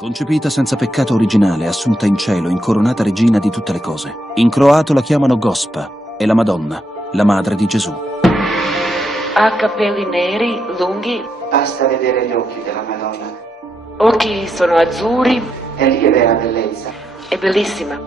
Concepita senza peccato originale, assunta in cielo, incoronata regina di tutte le cose. In croato la chiamano Gospa, è la Madonna, la madre di Gesù. Ha capelli neri, lunghi, Basta vedere gli occhi della Madonna. occhi sono azzurri, E lì è vera bellezza. è bellissima.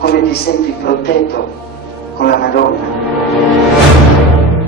Come ti senti protetto con la Madonna.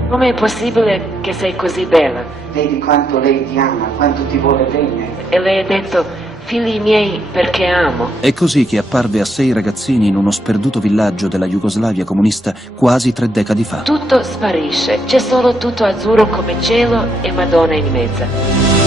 Come è possibile che sei così bella? Vedi quanto lei ti ama, quanto ti vuole bene. E lei ha detto, figli miei, perché amo. È così che apparve a sei ragazzini in uno sperduto villaggio della Jugoslavia comunista quasi tre decadi fa. Tutto sparisce, c'è solo tutto azzurro come cielo e Madonna in mezzo.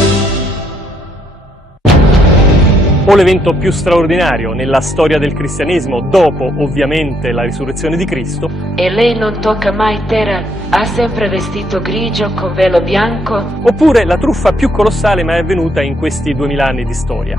O l'evento più straordinario nella storia del cristianesimo, dopo ovviamente la risurrezione di Cristo, E lei non tocca mai terra, ha sempre vestito grigio con velo bianco. oppure la truffa più colossale mai avvenuta in questi duemila anni di storia.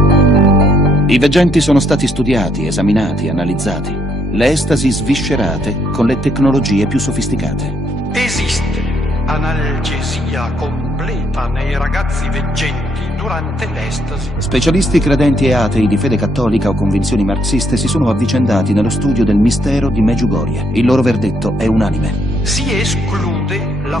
I veggenti sono stati studiati, esaminati, analizzati. Le estasi sviscerate con le tecnologie più sofisticate. Esiste analgesia completa nei ragazzi veggenti durante l'estasi. Specialisti credenti e atei di fede cattolica o convinzioni marxiste si sono avvicendati nello studio del mistero di Medjugorje. Il loro verdetto è unanime. Si esclude la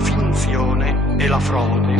finzione e la frode.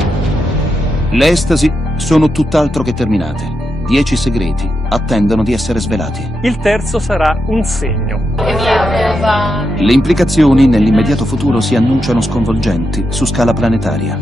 Le estasi sono tutt'altro che terminate. Dieci segreti attendono di essere svelati. Il terzo sarà un segno. Le implicazioni nell'immediato futuro si annunciano sconvolgenti su scala planetaria.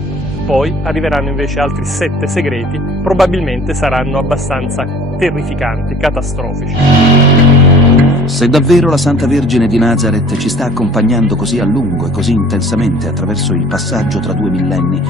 Poi arriveranno invece altri sette segreti, probabilmente saranno abbastanza terrificanti, catastrofici. Se davvero la Santa Vergine di Nazareth ci sta accompagnando così a lungo e così intensamente attraverso il passaggio tra due millenni,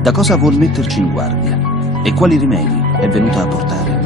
da cosa vuol metterci in guardia? E quali rimedi è venuta a portare?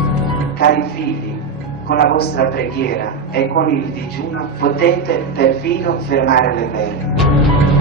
Cari figli, con la vostra preghiera e con il digiuno potete perfino fermare le vermi.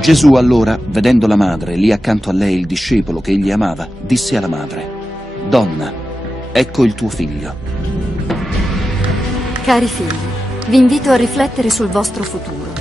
Gesù allora, vedendo la madre, lì accanto a lei il discepolo che egli amava, disse alla madre, Donna, ecco il tuo figlio. Cari figli, vi invito a riflettere sul vostro futuro.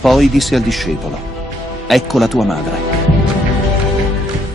Poi disse al discepolo, ecco la tua madre.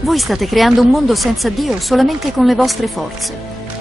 Voi state creando un mondo senza Dio solamente con le vostre forze.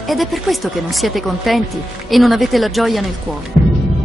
Ed è per questo che non siete contenti e non avete la gioia nel cuore.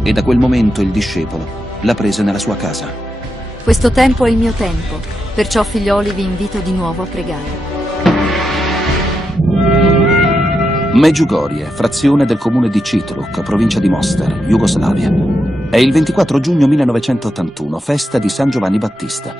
E da quel momento il discepolo la prese nella sua casa. Questo tempo è il mio tempo, perciò figlioli vi invito di nuovo a pregare. Medjugorje, frazione del comune di Citluk, provincia di Mostar, Jugoslavia. È il 24 giugno 1981, festa di San Giovanni Battista.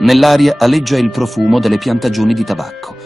Nell'aria aleggia il profumo delle piantagioni di tabacco.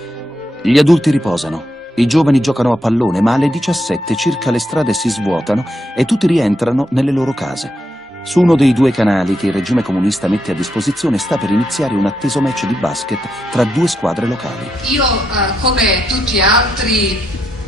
Gli adulti riposano, i giovani giocano a pallone, ma alle 17 circa le strade si svuotano e tutti rientrano nelle loro case. Su uno dei due canali che il regime comunista mette a disposizione sta per iniziare un atteso match di basket tra due squadre locali. Io, eh, come tutti altri,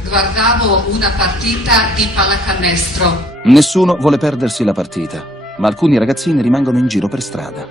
guardavo una partita di pallacanestro. Nessuno vuole perdersi la partita, ma alcuni ragazzini rimangono in giro per strada.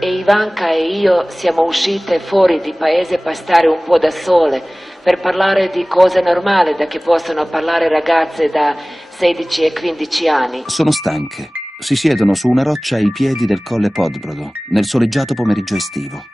E Ivanka e io siamo uscite fuori di paese per stare un po' da sole, per parlare di cose normali da che possono parlare ragazze da 16 e 15 anni. Sono stanche. Si siedono su una roccia ai piedi del colle Podbrodo, nel soleggiato pomeriggio estivo.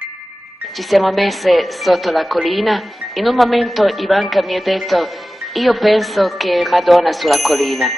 Ci siamo messe sotto la collina. In un momento Ivanka mi ha detto, io penso che Madonna sulla collina.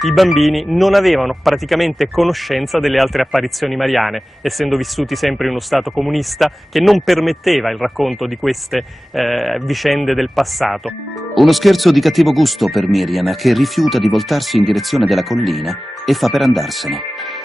I bambini non avevano praticamente conoscenza delle altre apparizioni mariane, essendo vissuti sempre in uno Stato comunista che non permetteva il racconto di queste eh, vicende del passato. Uno scherzo di cattivo gusto per Miriam, che rifiuta di voltarsi in direzione della collina e fa per andarsene.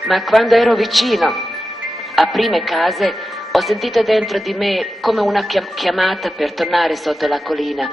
Ma quando ero vicino a prime case ho sentito dentro di me come una chia- chiamata per tornare sotto la collina.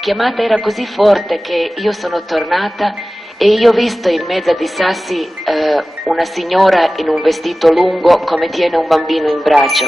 Chiamata era così forte che io sono tornata e io ho visto in mezzo di sassi eh, una signora in un vestito lungo come tiene un bambino in braccio.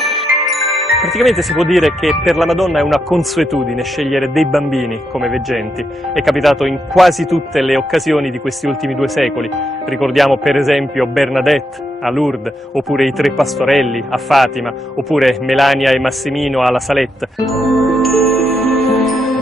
Praticamente si può dire che per la Madonna è una consuetudine scegliere dei bambini come veggenti. È capitato in quasi tutte le occasioni di questi ultimi due secoli. Ricordiamo per esempio Bernadette a Lourdes, oppure i tre pastorelli a Fatima, oppure Melania e Massimino alla Salette.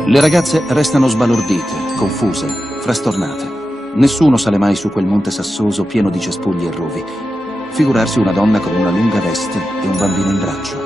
Le ragazze restano sbalordite, confuse, frastornate. Nessuno sale mai su quel monte sassoso pieno di cespugli e rovi. Figurarsi una donna con una lunga veste e un bambino in braccio.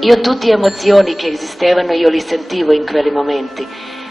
Io tutte le emozioni che esistevano io li sentivo in quei momenti.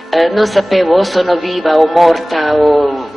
Eh, non sapevo o sono viva o morta o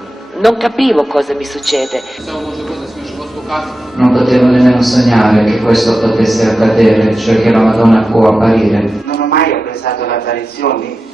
non capivo cosa mi succede. Non potevo nemmeno sognare che questo potesse accadere, cioè che la Madonna può apparire. Non ho mai apprezzato le apparizioni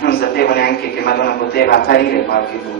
non sapevo neanche che Madonna poteva apparire qualcuno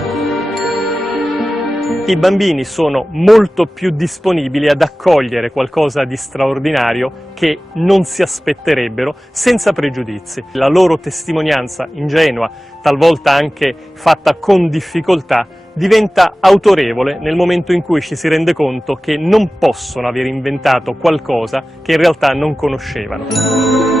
i bambini sono molto più disponibili ad accogliere qualcosa di straordinario che non si aspetterebbero senza pregiudizi. La loro testimonianza ingenua, talvolta anche fatta con difficoltà, diventa autorevole nel momento in cui ci si rende conto che non possono aver inventato qualcosa che in realtà non conoscevano.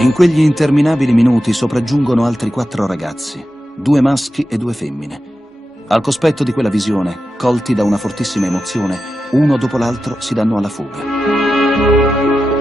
In quegli interminabili minuti sopraggiungono altri quattro ragazzi, due maschi e due femmine. Al cospetto di quella visione, colti da una fortissima emozione, uno dopo l'altro si danno alla fuga.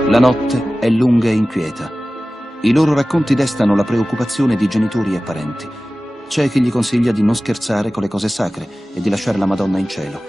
La notte è lunga e inquieta. I loro racconti destano la preoccupazione di genitori e parenti. C'è chi gli consiglia di non scherzare con le cose sacre e di lasciare la Madonna in cielo.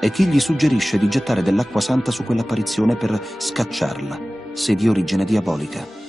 E chi gli suggerisce di gettare dell'acqua santa su quell'apparizione per scacciarla, se di origine diabolica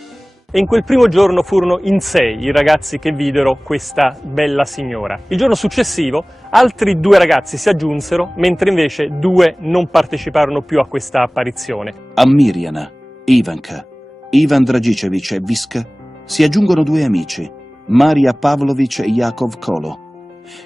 e in quel primo giorno furono in sei i ragazzi che videro questa bella signora. Il giorno successivo altri due ragazzi si aggiunsero, mentre invece due non parteciparono più a questa apparizione. A Miriana, Ivanka, Ivan Dragicevic e Viska si aggiungono due amici, Maria Pavlovic e Yakov Kolo.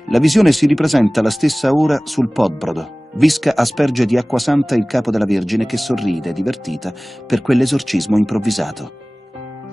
La visione si ripresenta alla stessa ora sul Podbrodo. Visca asperge di acqua santa il capo della Vergine che sorride, divertita, per quell'esorcismo improvvisato.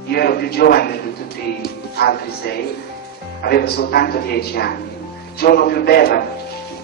Io ero più giovane di tutti gli altri sei, avevo soltanto dieci anni. Il giorno più bello,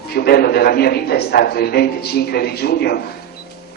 più bello della mia vita è stato il 25 di giugno,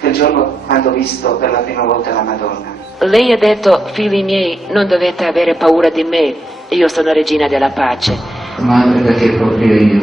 quel giorno quando ho visto per la prima volta la Madonna. Lei ha detto, figli miei, non dovete avere paura di me, io sono regina della pace. Madre, perché proprio io?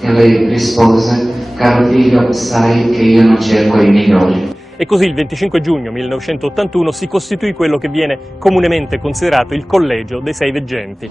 E lei rispose, caro figlio, sai che io non cerco i migliori. E così il 25 giugno 1981 si costituì quello che viene comunemente considerato il Collegio dei Sei Veggenti.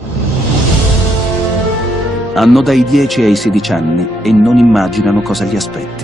Hanno dai 10 ai 16 anni e non immaginano cosa li aspetti.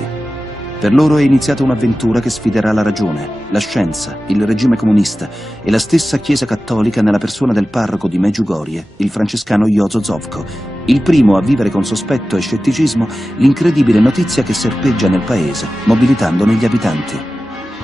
Per loro è iniziata un'avventura che sfiderà la ragione, la scienza, il regime comunista e la stessa Chiesa cattolica nella persona del parroco di Meggiugorie, il francescano Jozo Zovko, il primo a vivere con sospetto e scetticismo l'incredibile notizia che serpeggia nel paese, mobilitandone gli abitanti.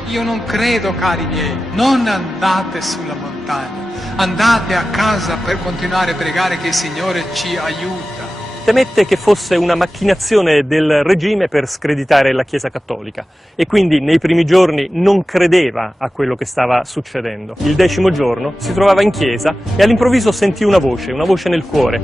Io non credo, cari miei, non andate sulla montagna, andate a casa per continuare a pregare che il Signore ci aiuta. Temette che fosse una macchinazione del regime per screditare la Chiesa cattolica e quindi nei primi giorni non credeva a quello che stava succedendo. Il decimo giorno si trovava in chiesa e all'improvviso sentì una voce, una voce nel cuore.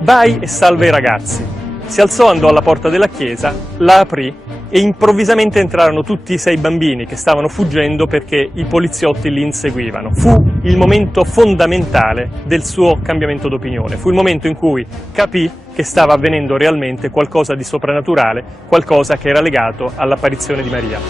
Vai e salva i ragazzi. Si alzò, andò alla porta della chiesa, la aprì e improvvisamente entrarono tutti i sei bambini che stavano fuggendo perché i poliziotti li inseguivano. Fu il momento fondamentale del suo cambiamento d'opinione, fu il momento in cui capì che stava avvenendo realmente qualcosa di soprannaturale, qualcosa che era legato all'apparizione di Maria.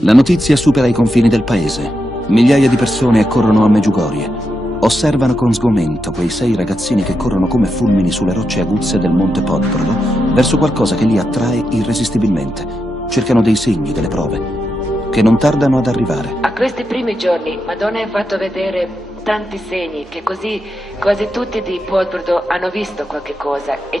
La notizia supera i confini del paese. Migliaia di persone accorrono a Meggiugorie. Osservano con sgomento quei sei ragazzini che corrono come fulmini sulle rocce aguzze del monte Podbrodo verso qualcosa che li attrae irresistibilmente. Cercano dei segni, delle prove, che non tardano ad arrivare. A questi primi giorni Madonna ha fatto vedere tanti segni che così quasi tutti di Podbrodo hanno visto qualche cosa e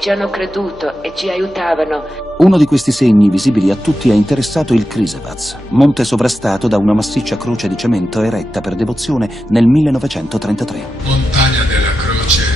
ci hanno creduto e ci aiutavano. Uno di questi segni visibili a tutti ha interessato il Crisevaz, monte sovrastato da una massiccia croce di cemento eretta per devozione nel 1933. Montagna della croce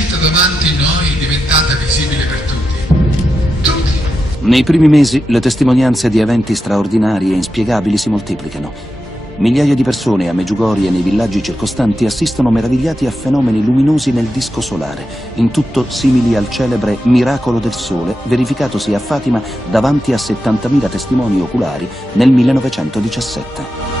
davanti a noi, diventata visibile per tutti. Tutti. Nei primi mesi le testimonianze di eventi straordinari e inspiegabili si moltiplicano. Migliaia di persone a Meggiugori e nei villaggi circostanti assistono meravigliati a fenomeni luminosi nel disco solare, in tutto simili al celebre miracolo del sole verificatosi a Fatima davanti a 70.000 testimoni oculari nel 1917.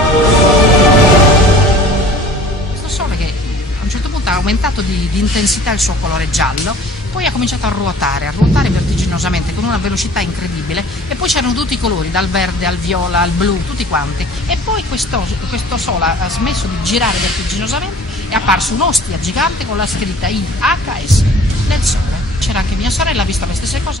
Aumentato di, di intensità il suo colore giallo poi ha cominciato a ruotare, a ruotare vertiginosamente con una velocità incredibile e poi c'erano tutti i colori, dal verde al viola al blu, tutti quanti. E poi questo, questo sole ha smesso di girare vertiginosamente è apparso un'ostia gigante con la scritta IHS nel sole. C'era anche mia sorella, ha visto le stesse cose.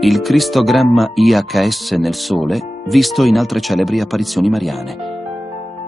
Il cristogramma IHS nel sole, visto in altre celebri apparizioni mariane.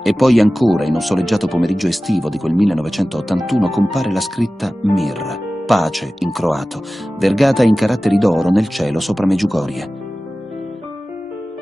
E poi ancora, in un soleggiato pomeriggio estivo di quel 1981, compare la scritta Mir, pace in croato, vergata in caratteri d'oro nel cielo sopra Meggiugorie.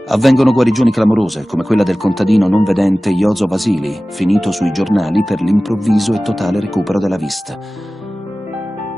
Avvengono guarigioni clamorose, come quella del contadino non vedente Iozo Vasili, finito sui giornali per l'improvviso e totale recupero della vista.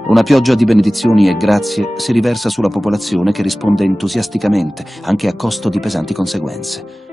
Una pioggia di benedizioni e grazie si riversa sulla popolazione che risponde entusiasticamente, anche a costo di pesanti conseguenze.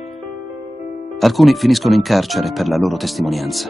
Alcuni finiscono in carcere per la loro testimonianza.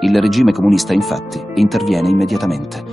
Il regime comunista, infatti, interviene immediatamente.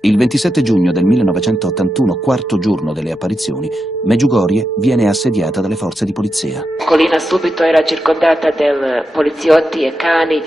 Il 27 giugno del 1981, quarto giorno delle apparizioni, Meggiugorie viene assediata dalle forze di polizia. La collina subito era circondata da poliziotti e cani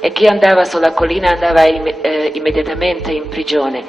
e chi andava sulla collina andava eh, immediatamente in prigione.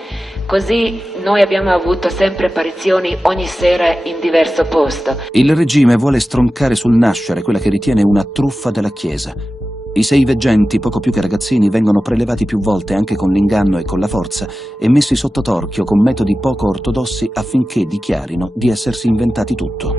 Così noi abbiamo avuto sempre apparizioni ogni sera in diverso posto. Il regime vuole stroncare sul nascere quella che ritiene una truffa della Chiesa. I sei veggenti, poco più che ragazzini, vengono prelevati più volte anche con l'inganno e con la forza e messi sotto torchio con metodi poco ortodossi affinché dichiarino di essersi inventati tutto.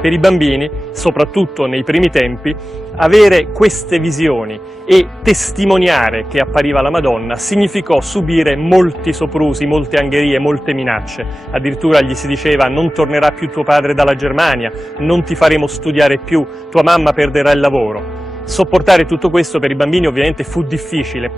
Per i bambini, soprattutto nei primi tempi, avere queste visioni e testimoniare che appariva la Madonna significò subire molti soprusi, molte angherie, molte minacce. Addirittura gli si diceva non tornerà più tuo padre dalla Germania, non ti faremo studiare più, tua mamma perderà il lavoro. Sopportare tutto questo per i bambini ovviamente fu difficile.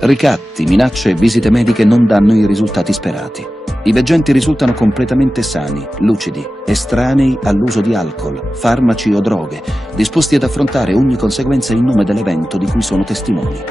Ricatti, minacce e visite mediche non danno i risultati sperati. I veggenti risultano completamente sani, lucidi, estranei all'uso di alcol, farmaci o droghe, disposti ad affrontare ogni conseguenza in nome dell'evento di cui sono testimoni.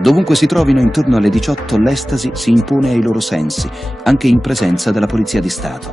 Dovunque si trovino intorno alle 18 l'estasi si impone ai loro sensi, anche in presenza della Polizia di Stato.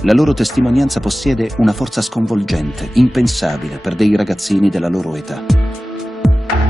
La loro testimonianza possiede una forza sconvolgente, impensabile per dei ragazzini della loro età.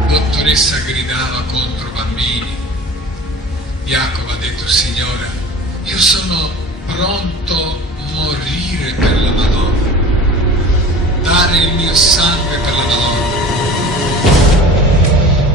Dottoressa gridava bambini, Jacopo ha detto, Signore, io sono pronto a morire per la Madonna, dare il mio sangue per la Madonna.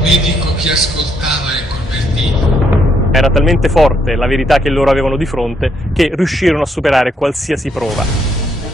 Medico chi ascoltava e convertito. Era talmente forte la verità che loro avevano di fronte che riuscirono a superare qualsiasi prova.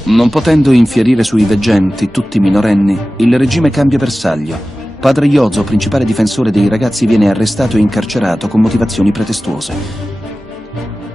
Non potendo infierire sui veggenti, tutti minorenni, il regime cambia bersaglio Padre Iozo, principale difensore dei ragazzi, viene arrestato e incarcerato con motivazioni pretestuose.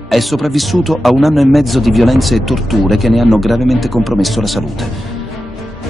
È sopravvissuto a un anno e mezzo di violenze e torture che ne hanno gravemente compromesso la salute.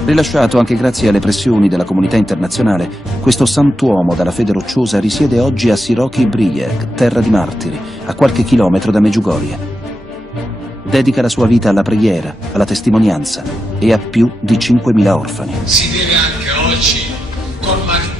Rilasciato anche grazie alle pressioni della comunità internazionale, questo santuomo dalla fede rocciosa risiede oggi a Siroki Brieg, terra di martiri, a qualche chilometro da Meggiugorie. Dedica la sua vita alla preghiera, alla testimonianza e a più di 5.000 orfani. Si deve anche oggi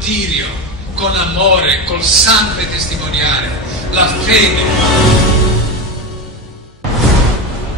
martirio, con amore, col sangue testimoniare, la fede.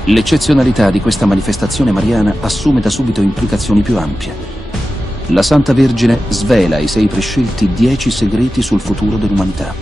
L'eccezionalità di questa manifestazione mariana assume da subito implicazioni più ampie. La Santa Vergine svela ai sei prescelti dieci segreti sul futuro dell'umanità.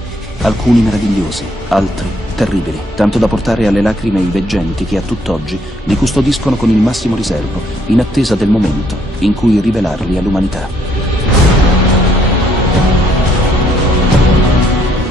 Alcuni meravigliosi, altri terribili, tanto da portare alle lacrime i veggenti che a tutt'oggi li custodiscono con il massimo riservo, in attesa del momento in cui rivelarli all'umanità.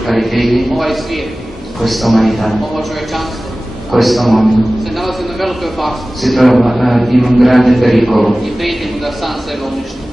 Cari figli, questa umanità, questo mondo. Si trova in un grande pericolo.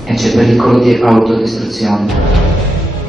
E c'è pericolo di autodistruzione.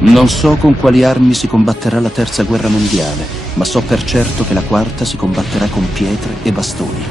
Non so con quali armi si combatterà la terza guerra mondiale, ma so per certo che la quarta si combatterà con pietre e bastoni.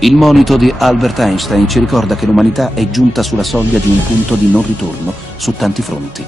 Il monito di Albert Einstein ci ricorda che l'umanità è giunta sulla soglia di un punto di non ritorno su tanti fronti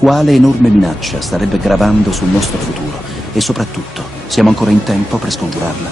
quale enorme minaccia starebbe gravando sul nostro futuro e soprattutto siamo ancora in tempo per scongiurarla.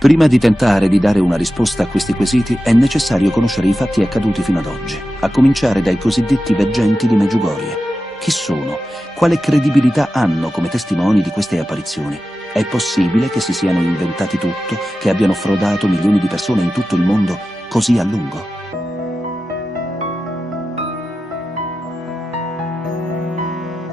Prima di tentare di dare una risposta a questi quesiti è necessario conoscere i fatti accaduti fino ad oggi, a cominciare dai cosiddetti veggenti di Meggiugorie. Chi sono? Quale credibilità hanno come testimoni di queste apparizioni? È possibile che si siano inventati tutto, che abbiano frodato milioni di persone in tutto il mondo così a lungo?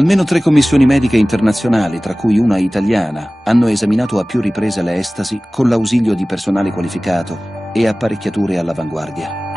Almeno tre commissioni mediche internazionali, tra cui una italiana, hanno esaminato a più riprese le estasi con l'ausilio di personale qualificato e apparecchiature all'avanguardia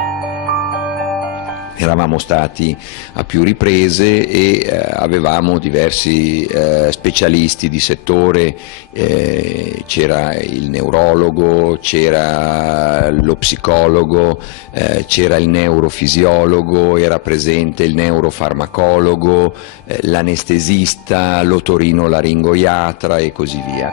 eravamo stati a più riprese e eh, avevamo diversi eh, specialisti di settore, eh, c'era il neurologo, c'era lo psicologo, eh, c'era il neurofisiologo, era presente il neurofarmacologo, eh, l'anestesista, l'otorino laringoiatra e così via.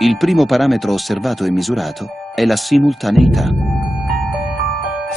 Il primo parametro osservato e misurato è la simultaneità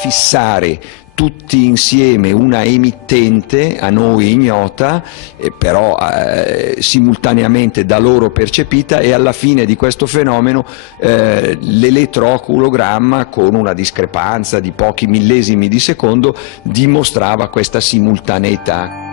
fissare tutti insieme una emittente a noi ignota, eh, però eh, simultaneamente da loro percepita e alla fine di questo fenomeno eh, l'elettroculogramma con una discrepanza di pochi millesimi di secondo dimostrava questa simultaneità.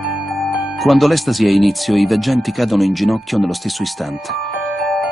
Quando l'estasi è inizio i veggenti cadono in ginocchio nello stesso istante.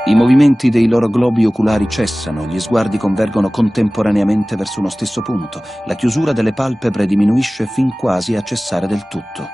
I movimenti dei loro globi oculari cessano, gli sguardi convergono contemporaneamente verso uno stesso punto, la chiusura delle palpebre diminuisce fin quasi a cessare del tutto.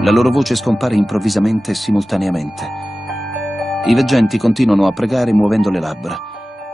La loro voce scompare improvvisamente e simultaneamente. I veggenti continuano a pregare muovendo le labbra,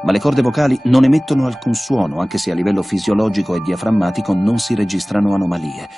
ma le corde vocali non emettono alcun suono, anche se a livello fisiologico e diaframmatico non si registrano anomalie.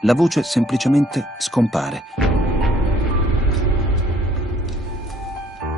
La voce semplicemente scompare.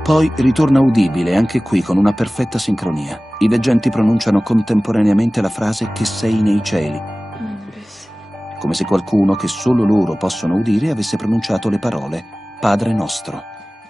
Poi ritorna udibile, anche qui con una perfetta sincronia. I veggenti pronunciano contemporaneamente la frase che sei nei cieli. Come se qualcuno che solo loro possono udire avesse pronunciato le parole Padre nostro.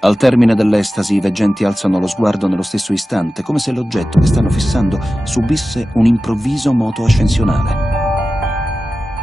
Al termine dell'estasi i veggenti alzano lo sguardo nello stesso istante, come se l'oggetto che stanno fissando subisse un improvviso moto ascensionale.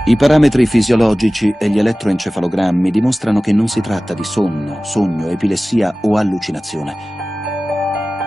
I parametri fisiologici e gli elettroencefalogrammi dimostrano che non si tratta di sonno, sogno, epilessia o allucinazione.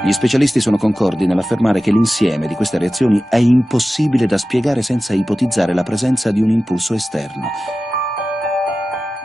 Gli specialisti sono concordi nell'affermare che l'insieme di queste reazioni è impossibile da spiegare senza ipotizzare la presenza di un impulso esterno.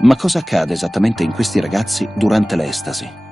Ma cosa accade esattamente in questi ragazzi durante l'estasi?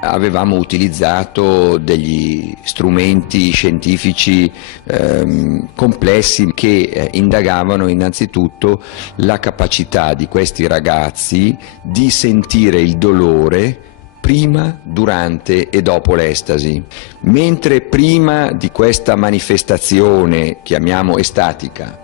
Avevamo utilizzato degli strumenti scientifici ehm, complessi che eh, indagavano innanzitutto la capacità di questi ragazzi di sentire il dolore prima, durante e dopo l'estasi. Mentre prima di questa manifestazione, chiamiamo estatica,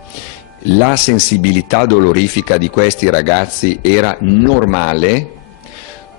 la sensibilità dolorifica di questi ragazzi era normale,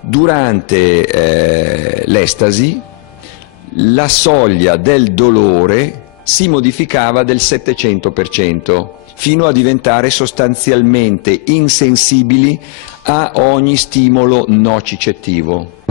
durante eh, l'estasi la soglia del dolore si modificava del 700% fino a diventare sostanzialmente insensibili a ogni stimolo nocicettivo.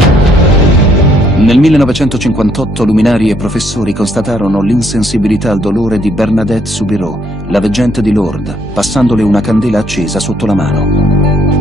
Nel 1958 luminari e professori constatarono l'insensibilità al dolore di Bernadette Soubiraux, la veggente di Lourdes, passandole una candela accesa sotto la mano.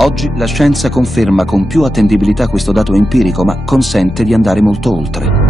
Oggi la scienza conferma con più attendibilità questo dato empirico, ma consente di andare molto oltre.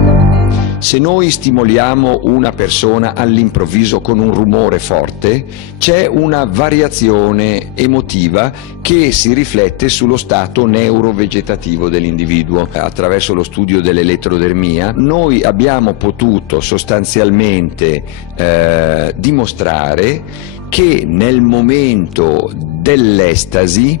Se noi stimoliamo una persona all'improvviso con un rumore forte, c'è una variazione emotiva che si riflette sullo stato neurovegetativo dell'individuo. Attraverso lo studio dell'elettrodermia noi abbiamo potuto sostanzialmente eh, dimostrare che nel momento dell'estasi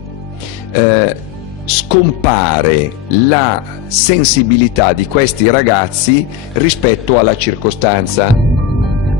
eh, scompare la sensibilità di questi ragazzi rispetto alla circostanza.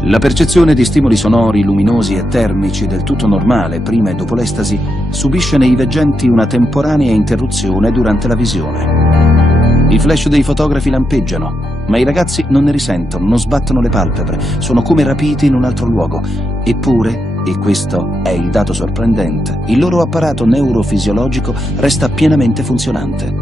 La percezione di stimoli sonori, luminosi e termici del tutto normale prima e dopo l'estasi subisce nei veggenti una temporanea interruzione durante la visione. I flash dei fotografi lampeggiano, ma i ragazzi non ne risentono, non sbattono le palpebre, sono come rapiti in un altro luogo. Eppure e questo è il dato sorprendente, il loro apparato neurofisiologico resta pienamente funzionante.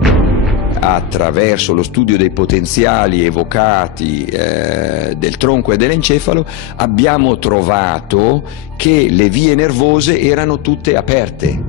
Attraverso lo studio dei potenziali evocati eh, del tronco e dell'encefalo abbiamo trovato che le vie nervose erano tutte aperte,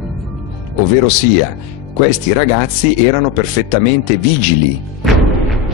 ovvero sia questi ragazzi erano perfettamente vigili,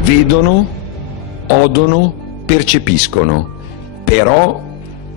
vedono, odono, percepiscono, però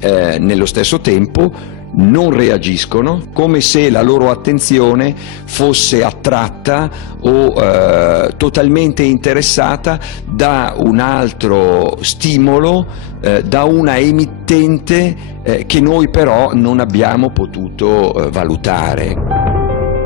eh, nello stesso tempo non reagiscono, come se la loro attenzione fosse attratta o eh, totalmente interessata da un altro stimolo, eh, da una emittente eh, che noi però non abbiamo potuto eh, valutare.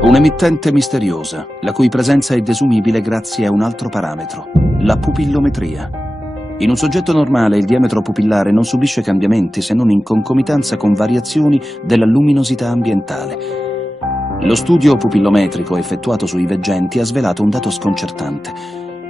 Un'emittente misteriosa, la cui presenza è desumibile grazie a un altro parametro, la pupillometria. In un soggetto normale il diametro pupillare non subisce cambiamenti se non in concomitanza con variazioni della luminosità ambientale. Lo studio pupillometrico effettuato sui veggenti ha svelato un dato sconcertante.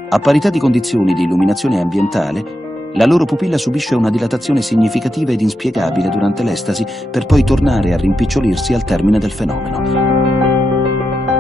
A parità di condizioni di illuminazione ambientale, la loro pupilla subisce una dilatazione significativa ed inspiegabile durante l'estasi per poi tornare a rimpicciolirsi al termine del fenomeno.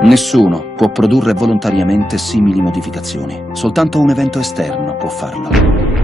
Nessuno può produrre volontariamente simili modificazioni, soltanto un evento esterno può farlo.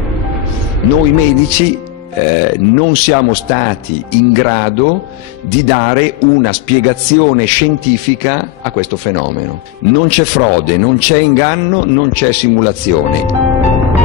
Noi medici eh, non siamo stati in grado di dare una spiegazione scientifica a questo fenomeno. Non c'è frode, non c'è inganno, non c'è simulazione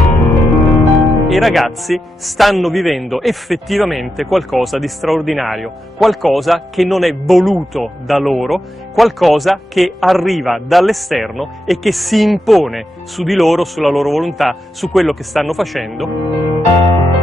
i ragazzi stanno vivendo effettivamente qualcosa di straordinario, qualcosa che non è voluto da loro, qualcosa che arriva dall'esterno e che si impone su di loro, sulla loro volontà, su quello che stanno facendo.